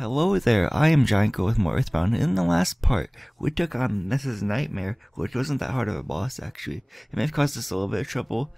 Hello there, I am Go with more Earthbound. In the last part, we took on Ness's Nightmare, which wasn't that hard of a boss actually. It may have caused us a little bit of trouble,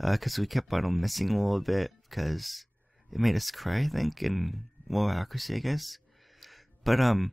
because uh, we kept on missing a little bit, because it made us cry, I think, and more accuracy, I guess. But, um,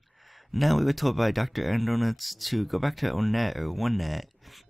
now we were told by Dr. Aaron to go back to Onett, or OneNet,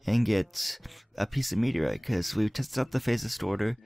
and get a piece of meteorite, because we tested out the phase distorter,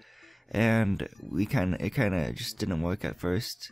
and we kind of, it kind of just didn't work at first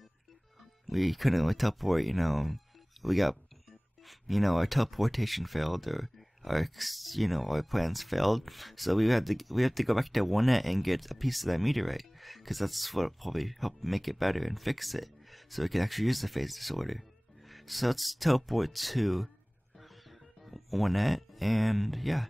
we couldn't like teleport, you know, we got, you know, our teleportation failed or our, you know, our plans failed. So we had to, we have to go back to OneNet and get a piece of that meteorite. Because that's what probably help make it better and fix it. So we can actually use the phase distorter. So let's teleport to OneNet and yeah.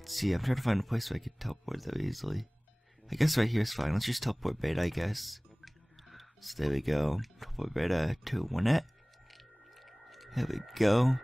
Let's see, I'm trying to find a place where I could teleport though easily. I guess right here is fine. Let's just teleport beta, I guess. So there we go. We're better to win it. There we go.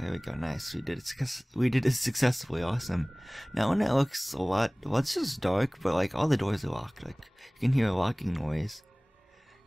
There we go, nice. We did it. We did it successfully. Awesome. Now when it looks a lot, well, it's just dark, but like all the doors are locked. Like you can hear a locking noise,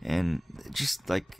and just like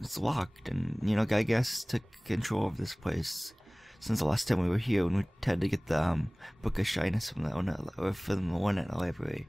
it's locked. And you know, Giygas took control of this place since the last time we were here when we had to get the um, Book of Shyness from the owner, or from the one at the library.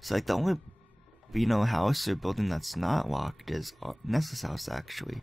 So like the only, you know, house or building that's not locked is Ness's house actually.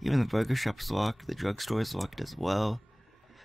Even the burger shop's locked, the drugstore is locked as well.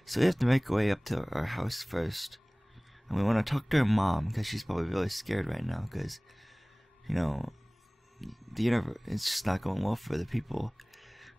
So we have to make our way up to our house first. And we want to talk to her mom because she's probably really scared right now because, you know, the universe it's just not going well for the people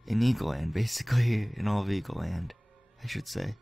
in Eagle Land, basically, in all of Eagle Land. I should say.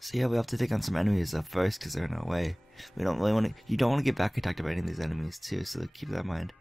So yeah, we have to take on some enemies first because they're in our way. We don't really want to. You don't want to get back attacked by any of these enemies too, so keep that in mind.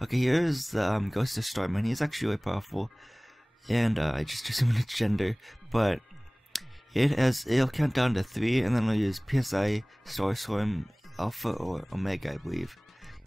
Okay, here's the um, Ghost of. He's actually really powerful, and uh, I just assumed it's gender, but it has it'll count down to three, and then I'll use PSI Starstorm Alpha or Omega, I believe.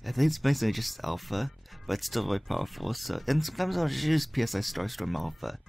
I think it's basically just Alpha, but it's still very powerful. So, and sometimes I'll just use PSI Starstorm Alpha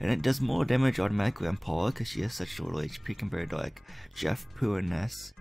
and it does more damage automatically on Paula because she has such a little HP compared to like Jeff, Pooh, and Ness.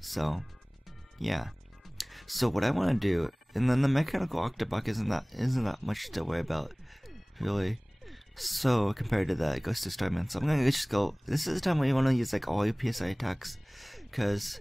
So, yeah. So what I want to do, and then the mechanical octobot isn't that isn't that much to worry about, really. So compared to the Ghost of Starman, so I'm gonna just go. This is the time where you want to use like all your PSI attacks, because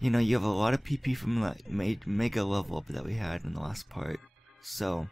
you know you have a lot of PP from the mega level up that we had in the last part. So,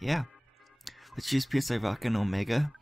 yeah. Let's use PSI Rockin' Omega.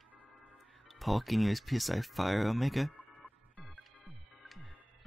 Paul can use PSI Fire Omega.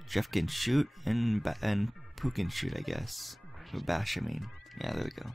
Jeff can shoot and ba and Pooh can shoot, I guess. Or bash, I mean. Yeah, there we go.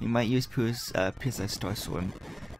You might use Pooh's uh, PSI Starstorm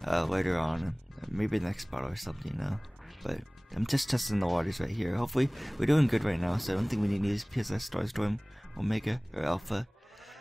uh, later on, maybe the next battle or something, you know. But I'm just testing the waters right here. Hopefully, we're doing good right now, so I don't think we need to use PSI Starstorm, Omega, or Alpha,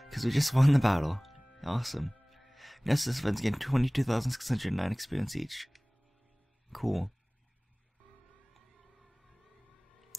because we just won the battle. Awesome. Nessus events gain 22,609 experience each. Cool.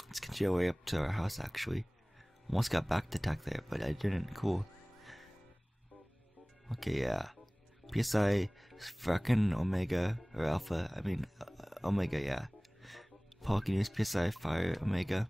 Let's get your way up to our house actually. Almost got back to attack there, but I didn't. Cool. Okay, yeah. PSI, fucking Omega, or Alpha, I mean, uh, Omega, yeah. Paul can use PSI Fire Omega.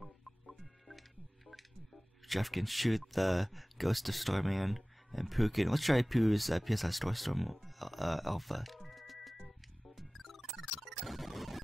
Jeff can shoot the Ghost of Starman. And Pooh let's try Pooh's uh, PSI Starstorm uh, Alpha.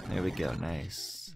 There we go, nice.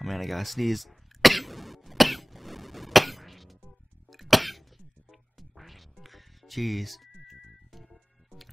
Oh man, I gotta sneeze. Jeez.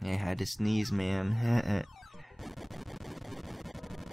I had to sneeze, man.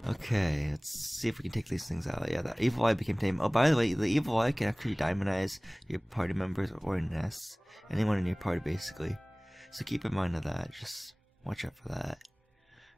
Okay, let's see if we can take these things out. Yeah, that evil eye became tame. Oh, by the way, the evil eye can actually diamondize your party members or nests. Anyone in your party, basically. So keep in mind of that. Just watch out for that.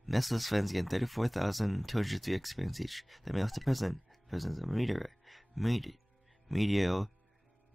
Nestless fans gain 34,203 experience each. They may also present presence of meteor, med, medio,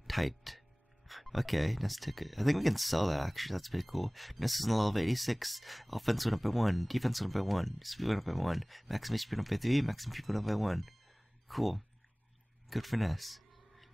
tight. Okay, ticket. I think we can sell that actually. That's pretty cool. Nest is in level 86. Offense went up by 1. Defense went up by 1. Speed went up by 1. Maximum HP went up by 3. Maximum PP went up by 1. Cool. Good for Ness.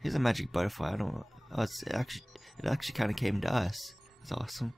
Here's a magic butterfly. I don't. Oh, it's it actually, it actually kind of came to us. That's awesome.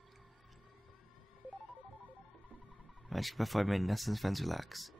Magic butterfly made Ness and his friends relax.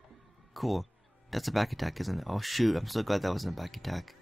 Cool. That's a back attack, isn't it? Oh shoot, I'm so glad that wasn't a back attack.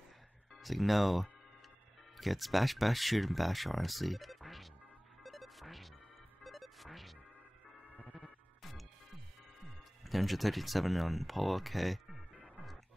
It's like, no. It's bash, bash, shoot, and bash, honestly. Hundred thirty-seven on Paul. Okay.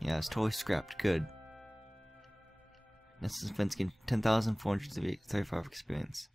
Yeah, it's totally scrapped. Good. Nessus Fenskin, 10,435 experience.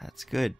That's good.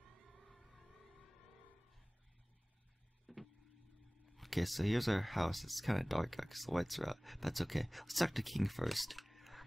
Okay, so here's our house. It's kind of dark because the lights are out. That's okay. Let's talk to King first.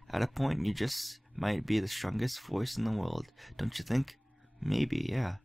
At a point, you just might be the strongest force in the world, don't you think? Maybe, yeah.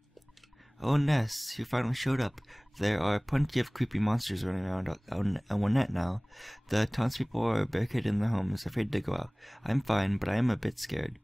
Oh, Ness, you finally showed up. There are plenty of creepy monsters running around on, Onett now. The townspeople are barricaded in their homes, afraid to go out. I'm fine, but I am a bit scared.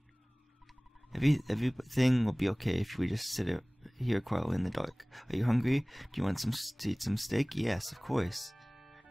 Every, everything will be okay if we just sit here quietly in the dark. Are you hungry? Do you want some to eat some steak? Yes, of course.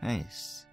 Nice.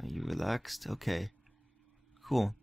Are you relaxed? Okay. Cool.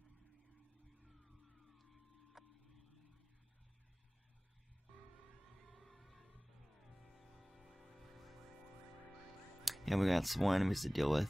Yeah, we got some more enemies to deal with.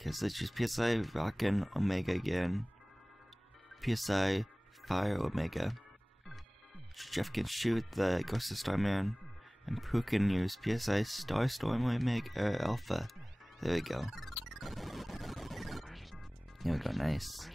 Okay, so let's use PSI Rockin' Omega again. PSI Fire Omega. Jeff can shoot the Ghost of Starman. And Pooh can use PSI Starstorm Omega Alpha. There we go. There we go, nice.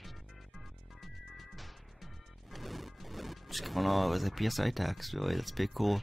Just going all with the PSI attacks, really, that's pretty cool.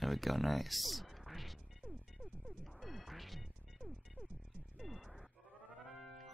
There we go, nice.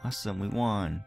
Awesome, we won.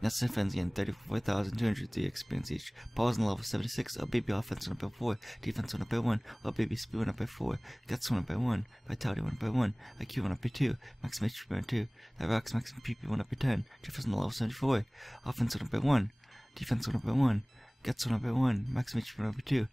Nets defense gain 34,203 experience each. Paul's on level 76. A baby offense went up by 4. Defense went up by 1. A baby speed went up by 4. Guts went up by 1. Vitality went up by 1. IQ went up by 2. Maximum HP by 2. That rocks maximum PP went up by 10. Jefferson level 74. Offense went up by 1. Defense went up by 1. Guts went up by 1. Maximum HP went up by 2.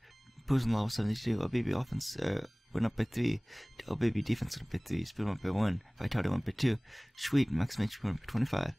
Pooh's on level 72. A baby offense uh, went up by 3. Oh baby, defense went up by 3. Speed went up by 1. Vitality went up by 2. Sweet, maximum HP went up by 25.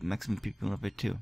Maximum PP went up by 2.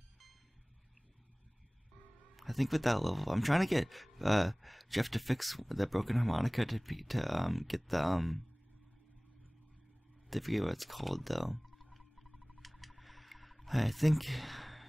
I think with that level, I'm trying to get uh, Jeff to fix the broken harmonica to to um, get the um. I forget what it's called though. I think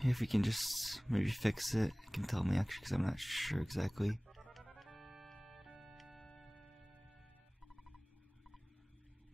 if we can just maybe fix it, you can tell me actually because I'm not sure exactly.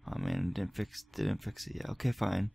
Oh man, didn't fix didn't fix it yet. Okay, fine.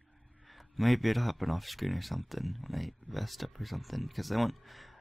Maybe it'll happen off screen or something when I vest up or something. Because I want,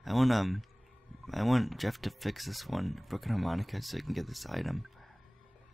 I want um, I want Jeff to fix this one broken harmonica so I can get this item.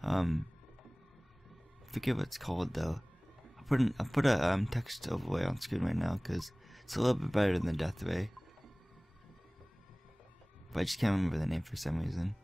Um, forget what it's called though. I'll put an, I'll put a um text overlay on screen right now because it's a little bit better than the Death Ray. But I just can't remember the name for some reason.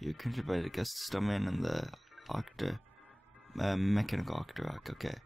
You're controlled by the Gust Stuntman and the Octa uh, Mechanical Octorok, okay.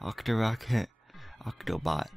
Octorok Octobot.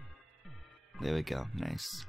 There we go, nice.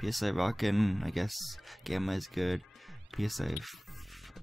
PSI Rockin', I guess Gamma is good. PSI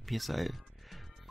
PSI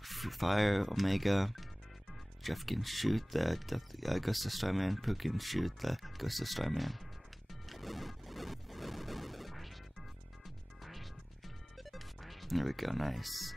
Fire Omega. Jeff can shoot the Death, uh, Ghost of Starman. Pooh can shoot the Ghost of Starman. There we go, nice.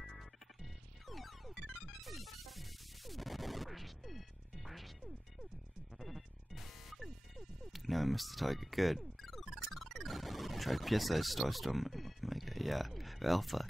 No, I missed the target, good. Tried PSI Starstorm, Omega, yeah, Alpha.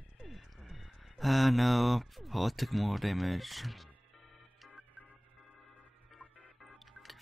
Ah, uh, no, Paul took more damage.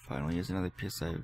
Finally, use another PSI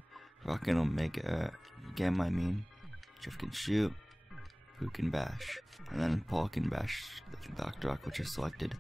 Rockin' Omega, Gamma, I mean. Jeff can shoot, who can bash. And then Paul can bash the Octorok, which is selected.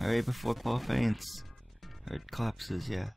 Hurry before Paul faints. Or collapses, yeah.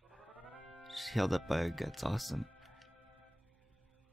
She held up by her guts, awesome.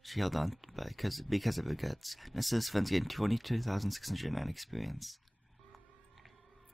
She held on by because because of her guts. Nessa's friends getting 22,609 experience.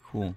Cool.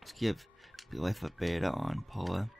Let's give the Lifeup beta on Paula.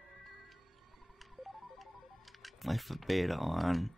Lifeup beta on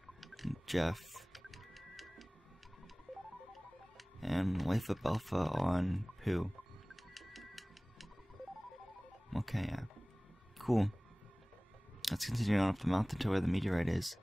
and Jeff. And Lifeup Alpha on Pooh. Okay, yeah. Cool. Let's continue on up the mountain to where the meteorite is.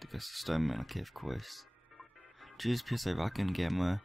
The Ghost of Starman, okay, of course. Juice, PSI, Rockin' Gamma,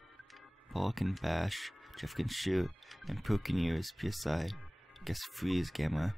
Pollock Bash, Jeff can shoot, and Pooh can use PSI, I guess freeze Gamma.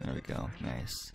There we go, nice.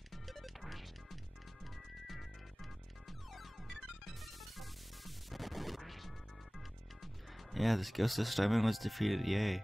Yeah, this Ghost of Starman was defeated, yay.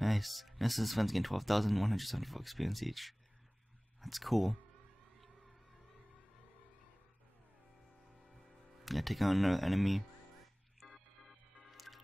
Nice. Nessus fans gain 12,174 experience each. That's cool. Yeah, take on another enemy.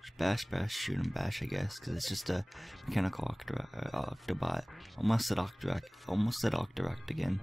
Just bash, bash, shoot and bash, I guess, because it's just a mechanical Octorok, uh, Octobot. Almost said Octorok, almost said Octorok again.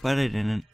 But I didn't.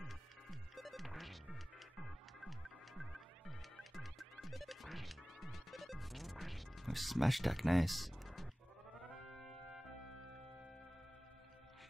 Oh, smash attack, nice.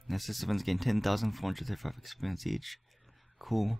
Nessus events gain 10,435 experience each. Cool.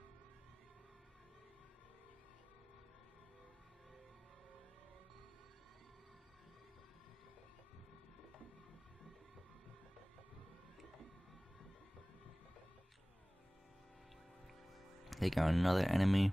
Take out another enemy.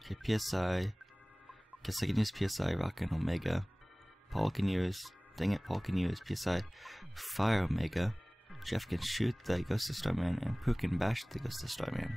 Okay, PSI. Guess I can use PSI, Rockin' Omega. Paul can use. Dang it, Paul can use PSI, Fire Omega. Jeff can shoot the Ghost of Starman, and Pooh can bash the Ghost of Starman.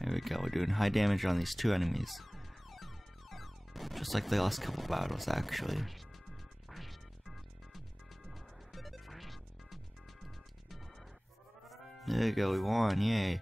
There we go, we're doing high damage on these two enemies. Just like the last couple battles, actually. There you go, we won, yay.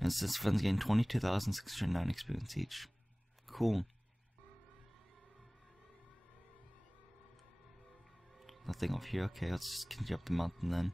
And this friends gain 22,609 experience each. Cool. Nothing off here, okay, let's just continue up the mountain then.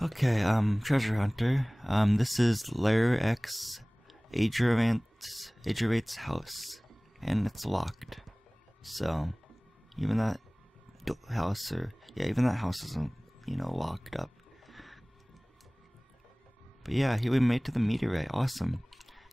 Okay, um, Treasure Hunter. Um, this is Lier X Agerate's house. And it's locked. So, even that house, or, yeah, even that house isn't, you know, locked up. But yeah, here we made to the meteorite. Awesome.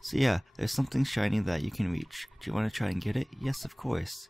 So yeah, there's something shiny that you can reach. Do you want to try and get it? Yes, of course.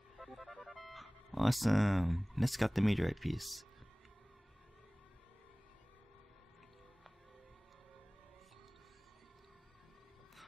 Awesome. Let's got the meteorite piece.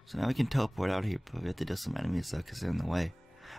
So now we can teleport out here, but we have to deal some enemies though, because they're in the way.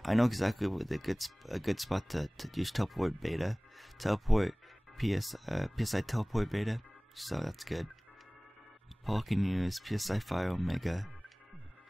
I know exactly what the good a good spot to, to use teleport beta. Teleport PS uh, PSI teleport beta, so that's good. Paul can use PSI Fire Omega.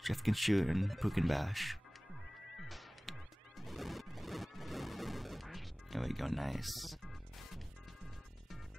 Jeff can shoot and Pooh can bash. There we go, nice.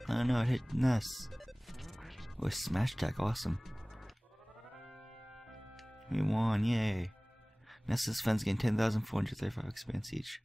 Oh no, it hit Ness. Oh, smash attack, awesome. We won, yay. Ness's fans gain 10,435 experience each.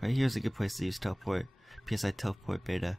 Right here's a good place to use teleport. PSI teleport beta.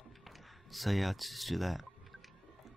So yeah, let's just do that.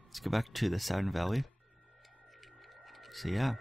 Let's go back to the Saturn Valley. So yeah.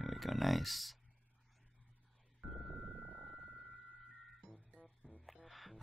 Here we go, nice.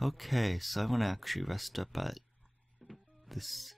Okay, so I want to actually rest up at this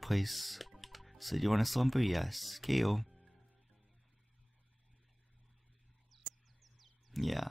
place. So do you want to slumber? Yes. KO. Yeah.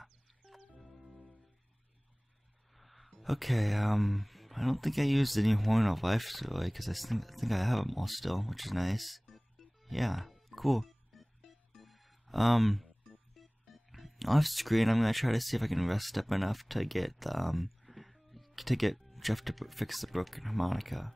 Okay, um, I don't think I used any Horn of Life really, because I think, I think I have them all still, which is nice. Yeah, cool. Um, off screen, I'm gonna try to see if I can rest up enough to get, um, to get Jeff to fix the broken harmonica.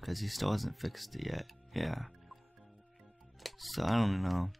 Because he still hasn't fixed it yet. Yeah. So, I don't know.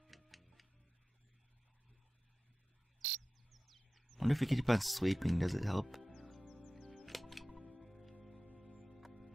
wonder if we keep on sleeping, does it help?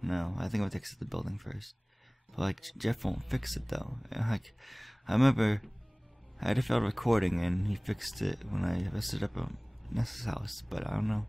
No, I think I'll fix the building first. But like, Jeff won't fix it though. Like, I remember I had a failed recording and he fixed it when I visited up at Ness's house, but I don't know.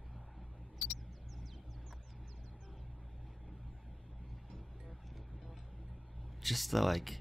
Just the like,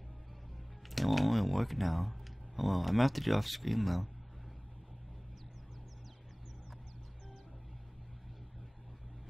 it won't only work now. Oh well, I'm gonna have to do off screen though.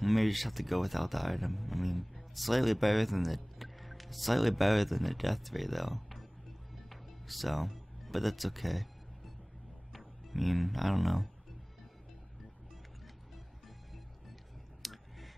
Maybe just have to go without the item. I mean, slightly better than the slightly better than the death ray though. So, but that's okay. I mean, I don't know.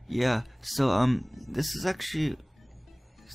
Yeah, so um, this is actually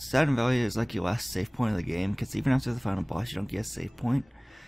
Saturn Valley is like your last save point of the game because even after the final boss, you don't get a save point.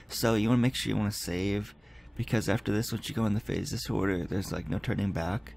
So you want to make sure you want to save because after this, once you go in the phase distorter, there's like no turning back,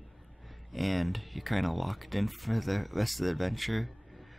and you're kind of locked in for the rest of the adventure,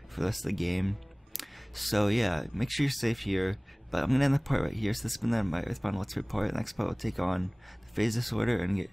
for the rest of the game. So yeah, make sure you're safe here. But I'm gonna end the part right here. So this has been the my Earthbound Let's Play part. The next part will take on the phase distorter and get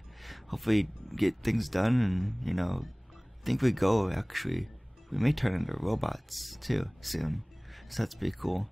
hopefully get things done and you know think we go actually. We may turn into robots too soon. So that's pretty cool.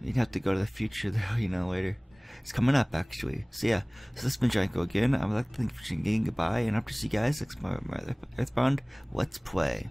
You'd have to go to the future though, you know, later. It's coming up actually. So yeah, so this has been Janko again. I would like to thank you for in. Goodbye, and hope to see you guys next time. Earthbound Let's Play.